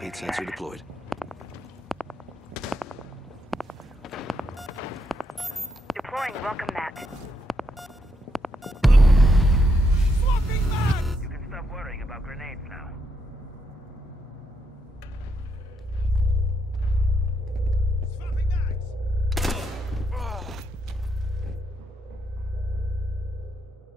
Heat sensor deployed. Deploying welcome mat.